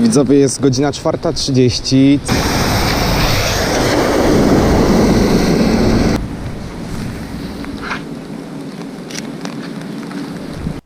Widzowie, jest godzina 4.30.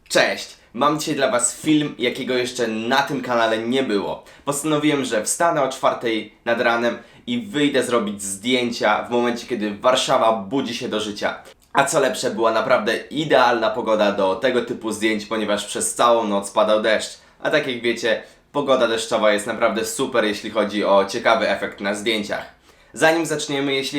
Cześć! Mam dzisiaj dla Was film, jakiego jeszcze na tym kanale nie było. Postanowiłem, że wstanę o czwartej nad ranem i wyjdę zrobić zdjęcia w momencie, kiedy Warszawa budzi się do życia. A co lepsze, była naprawdę idealna pogoda do tego typu zdjęć, ponieważ przez całą noc padał deszcz. A tak jak wiecie, pogoda deszczowa jest naprawdę super, jeśli chodzi o ciekawy efekt na zdjęciach. Zanim zaczniemy, jeśli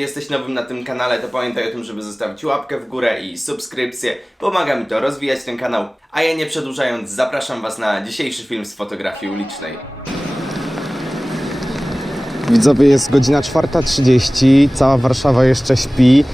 jesteś nowym na tym kanale, to pamiętaj o tym, żeby zostawić łapkę w górę i subskrypcję. Pomaga mi to rozwijać ten kanał. A ja nie przedłużając, zapraszam Was na dzisiejszy film z fotografii ulicznej. Widzowie, jest godzina 4.30. Cała Warszawa jeszcze śpi.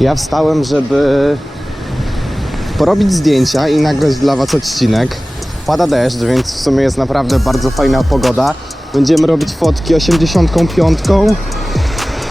Ja wstałem, żeby porobić zdjęcia i nagrać dla Was odcinek. Pada deszcz, więc w sumie jest naprawdę bardzo fajna pogoda. Będziemy robić fotki 85.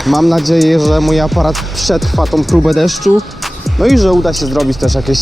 Mam nadzieję, że mój aparat przetrwa tą próbę deszczu. No i że uda się zrobić też jakieś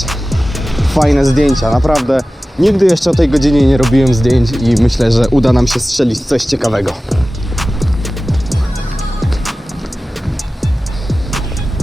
fajne zdjęcia. Naprawdę nigdy jeszcze o tej godzinie nie robiłem zdjęć i myślę, że uda nam się strzelić coś ciekawego.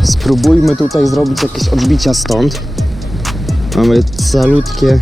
Spróbujmy tutaj zrobić jakieś odbicia stąd. Mamy calutkie.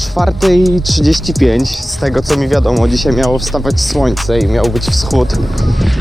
4.35, z tego co mi wiadomo, dzisiaj miało wstawać słońce i miał być wschód,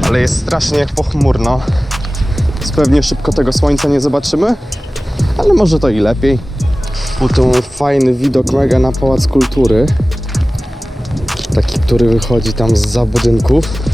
ale jest strasznie pochmurno. Więc pewnie szybko tego słońca nie zobaczymy, ale może to i lepiej. Tu tu fajny widok mega na Pałac Kultury. Taki, który wychodzi tam z budynków.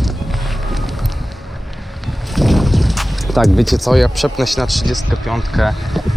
Tak, wiecie co, ja przepnę się na 35.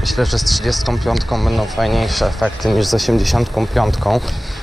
Myślę, że z 35 będą fajniejsze efekty niż z 85.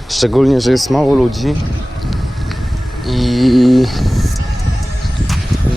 Szczególnie, że jest mało ludzi i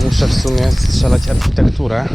muszę w sumie strzelać architekturę.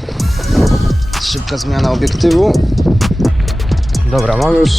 Szybka zmiana obiektywu. Dobra, mam już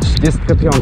35.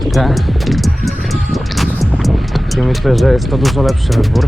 I myślę, że jest to dużo lepszy wybór.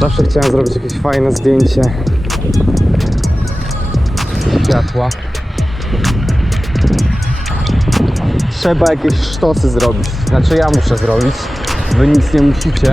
Zawsze chciałem zrobić jakieś fajne zdjęcie światła. Trzeba jakieś sztosy zrobić. Znaczy ja muszę zrobić. Wy nic nie musicie.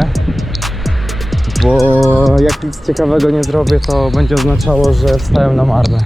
Bo jak nic ciekawego nie zrobię, to będzie oznaczało, że wstałem na marne.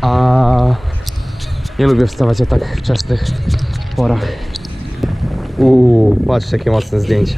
A nie lubię wstawać o tak wczesnych porach. Uuu, patrzcie jakie mocne zdjęcie.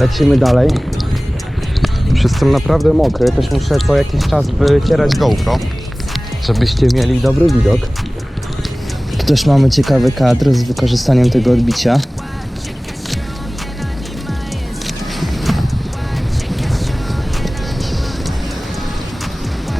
Lecimy dalej. Jestem naprawdę mokry, też muszę co jakiś czas wycierać GoPro, żebyście mieli dobry widok. Tu też mamy ciekawy kadr z wykorzystaniem tego odbicia.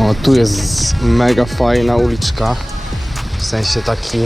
O, tu jest mega fajna uliczka. W sensie taki,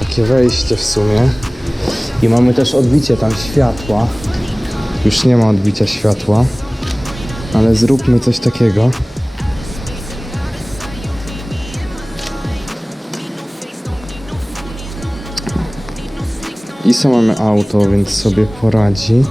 takie wejście w sumie. I mamy też odbicie tam światła. Już nie ma odbicia światła, ale zróbmy coś takiego. I samo mamy auto, więc sobie poradzi.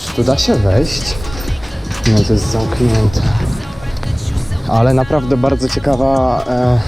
Czy tu da się wejść? No to jest zamknięte. Ale naprawdę bardzo ciekawa, e,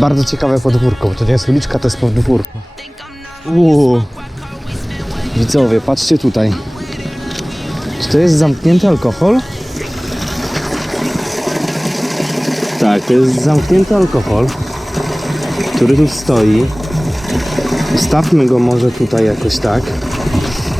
bardzo ciekawe podwórko. To nie jest uliczka, to jest podwórko. Uuu. Widzowie, patrzcie tutaj. Czy to jest zamknięty alkohol? Tak, to jest zamknięty alkohol, który tu stoi. Ustawmy go może tutaj jakoś tak.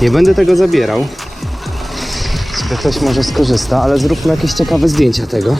Nie będę tego zabierał. Sobie ktoś może skorzysta, ale zróbmy jakieś ciekawe zdjęcia tego.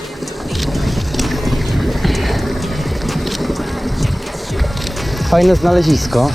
Fajne znalezisko.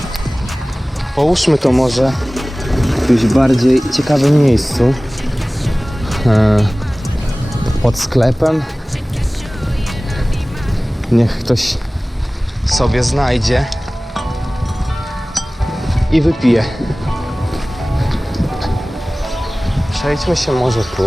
Połóżmy to może w jakimś bardziej ciekawym miejscu. E, pod sklepem. Niech ktoś sobie znajdzie i wypije. Przejdźmy się może tu.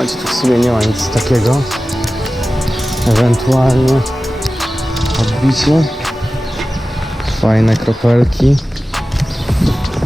momencie tu w sumie nie ma nic takiego. Ewentualnie odbicie. Fajne kropelki.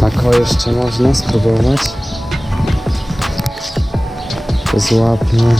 Tak o jeszcze można spróbować. Złapmy.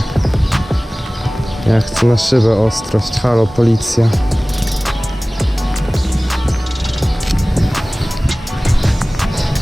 Ja chcę na szybę ostrość. Halo, policja.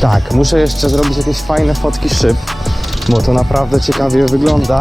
Tak, muszę jeszcze zrobić jakieś fajne fotki szyb, bo to naprawdę ciekawie wygląda.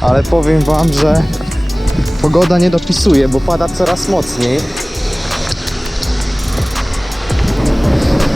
Ale powiem wam, że pogoda nie dopisuje, bo pada coraz mocniej.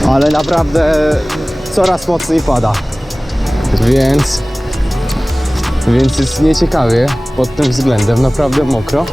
Ale naprawdę coraz mocniej pada. Więc więc jest nieciekawie pod tym względem, naprawdę mokro.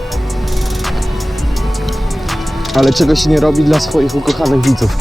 Ale czego się nie robi dla swoich ukochanych widzów.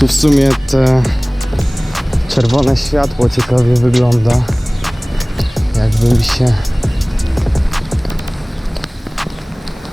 Tu w sumie te czerwone światło ciekawie wygląda. Jakby mi się.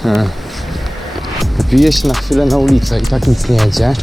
Hmm. Wbiję się na chwilę na ulicę i tak nic nie jedzie.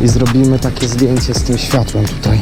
I zrobimy takie zdjęcie z tym światłem tutaj.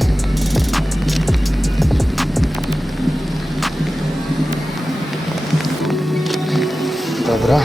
Dobra.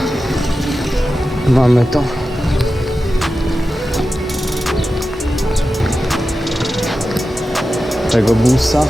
Mamy to. Tego busa.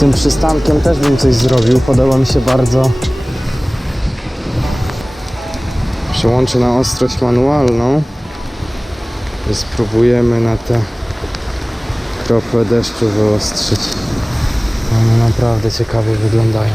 Tym przystankiem też bym coś zrobił. Podoba mi się bardzo. Przełączę na ostrość manualną. Spróbujemy na te krople deszczu wyostrzyć. One naprawdę ciekawie wyglądają.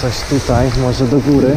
Coś tutaj, może do góry.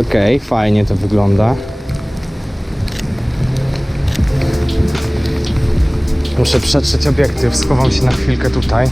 Okej, fajnie to wygląda. Muszę przetrzeć obiektyw, schowam się na chwilkę tutaj.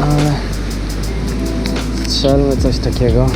Ale strzelmy coś takiego.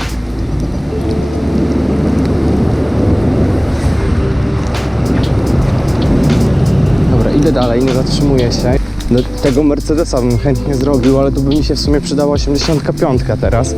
Dobra, idę dalej, nie zatrzymuję się. Do tego Mercedesa bym chętnie zrobił, ale tu by mi się w sumie przydała 85 teraz.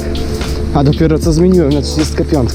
A dopiero co zmieniłem na 35.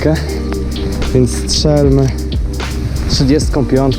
Więc strzelmy 35.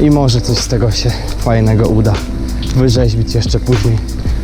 I może coś z tego się fajnego uda wyrzeźbić jeszcze później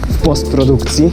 w postprodukcji.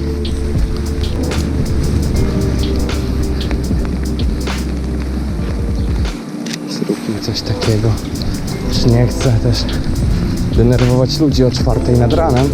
Zróbmy coś takiego. Już nie chcę też denerwować ludzi o czwartej nad ranem.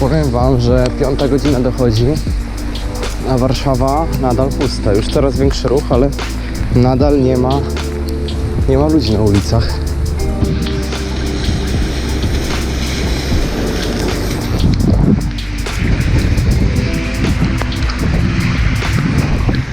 Powiem Wam, że piąta godzina dochodzi, a Warszawa nadal pusta. Już coraz większy ruch, ale nadal nie ma, nie ma ludzi na ulicach.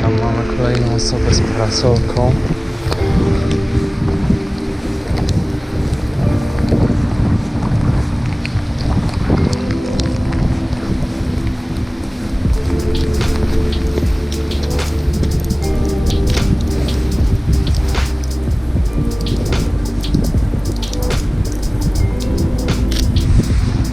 Tam mamy kolejną osobę z parasolką.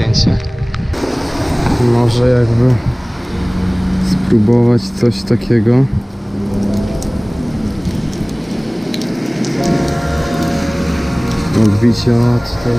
Zdjęcie. Może jakby spróbować coś takiego. Odbicie od tej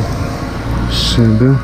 szyby.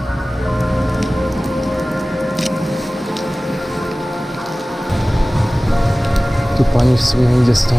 Tu pani w sumie idzie z tą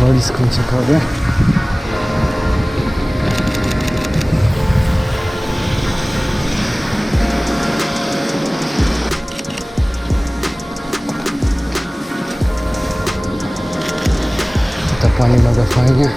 walizką ciekawie. Fajnie.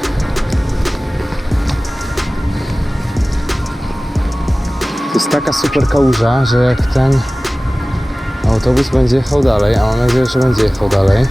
To jest taka super kałuża, że jak ten autobus będzie jechał dalej, a mam nadzieję, że będzie jechał dalej.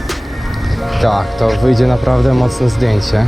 Tak, to wyjdzie naprawdę mocne zdjęcie.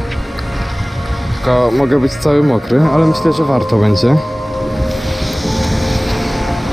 Tylko mogę być cały mokry, ale myślę, że warto będzie.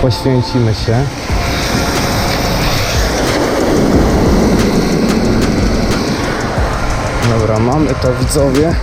Poświęcimy się. Dobra, mamy to widzowie.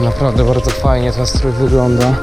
Naprawdę bardzo fajnie ten strój wygląda.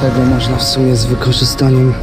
Tego można w sumie z wykorzystaniem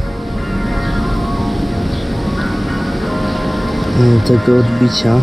e, tego odbicia.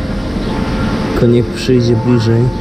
Tylko niech przyjdzie bliżej.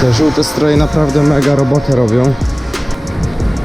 Te żółte stroje naprawdę mega robotę robią.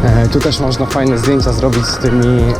E, tu też można fajne zdjęcia zrobić z tymi e,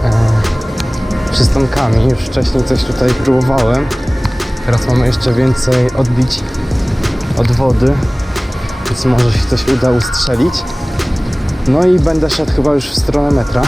przystankami. Już wcześniej coś tutaj próbowałem. Teraz mamy jeszcze więcej odbić od wody, więc może się coś uda ustrzelić. No i będę szedł chyba już w stronę metra.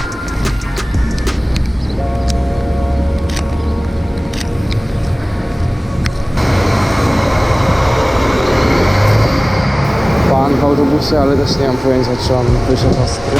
W autobusie, ale też nie mam pojęcia, czy on wyszedł ostry.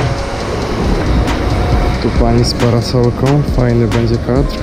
Tu pani z parasolką, fajny będzie kadr.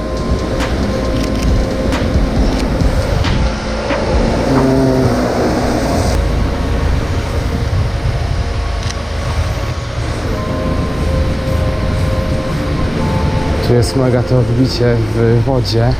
Tu jest mega to odbicie w wodzie.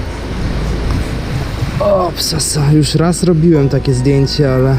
O, psasa. Już raz robiłem takie zdjęcie, ale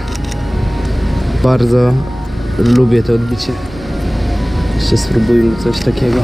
bardzo lubię to odbicie. Jeszcze spróbujmy coś takiego.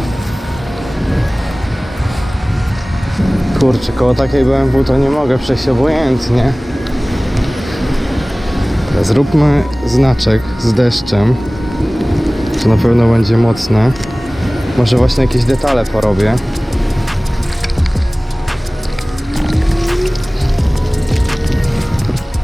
Kurczę, koło takiej BMW to nie mogę przejść obojętnie. Zróbmy znaczek z deszczem. To na pewno będzie mocne. Może właśnie jakieś detale porobię.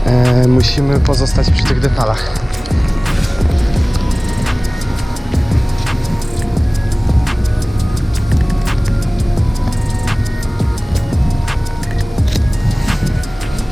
E, musimy pozostać przy tych detalach.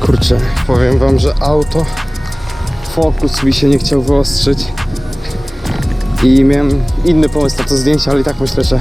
Kurczę, powiem wam, że auto fokus mi się nie chciał wyostrzyć i miałem inny pomysł na to zdjęcie, ale i tak myślę, że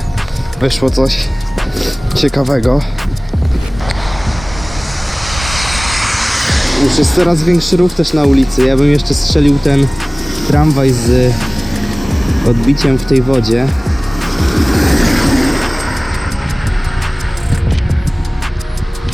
wyszło coś ciekawego. Już jest coraz większy ruch też na ulicy. Ja bym jeszcze strzelił ten tramwaj z odbiciem w tej wodzie.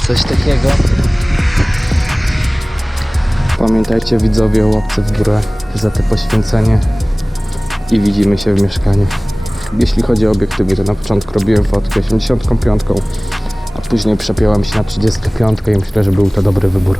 Coś takiego. Pamiętajcie widzowie o łapce w górę za te poświęcenie i widzimy się w mieszkaniu. Jeśli chodzi o obiektywy, to na początku robiłem fotkę 85, a później przepiąłem się na 35 i myślę, że był to dobry wybór.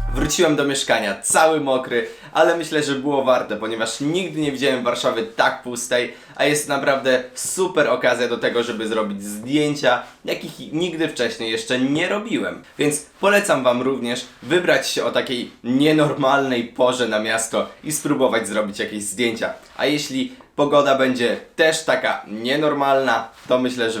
Wróciłem do mieszkania cały mokry, ale myślę, że było warte, ponieważ nigdy nie widziałem Warszawy tak pustej, a jest naprawdę super okazja do tego, żeby zrobić zdjęcia, jakich nigdy wcześniej jeszcze nie robiłem. Więc polecam Wam również wybrać się o takiej nienormalnej porze na miasto i spróbować zrobić jakieś zdjęcia. A jeśli pogoda będzie też taka nienormalna, to myślę, że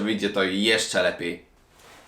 wyjdzie to jeszcze lepiej.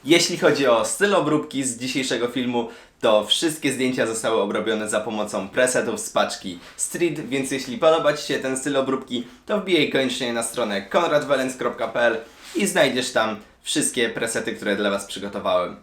Jeśli chodzi o styl obróbki z dzisiejszego filmu, to wszystkie zdjęcia zostały obrobione za pomocą presetów z paczki Street, więc jeśli podoba Ci się ten styl obróbki, to wbijaj koniecznie na stronę konradwelens.pl i znajdziesz tam wszystkie presety, które dla Was przygotowałem.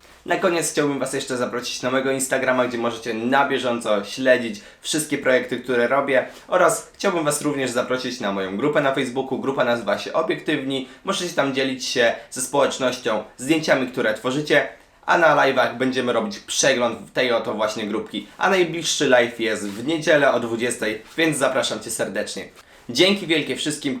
Na koniec chciałbym Was jeszcze zaprosić na mojego Instagrama, gdzie możecie na bieżąco śledzić wszystkie projekty, które robię oraz chciałbym Was również zaprosić na moją grupę na Facebooku. Grupa nazywa się Obiektywni. Możecie tam dzielić się ze społecznością zdjęciami, które tworzycie, a na live'ach będziemy robić przegląd tej oto właśnie grupki. A najbliższy live jest w niedzielę o 20, więc zapraszam Cię serdecznie. Dzięki wielkie wszystkim,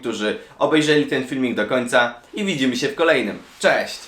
którzy obejrzeli ten filmik do końca i widzimy się w kolejnym. Cześć!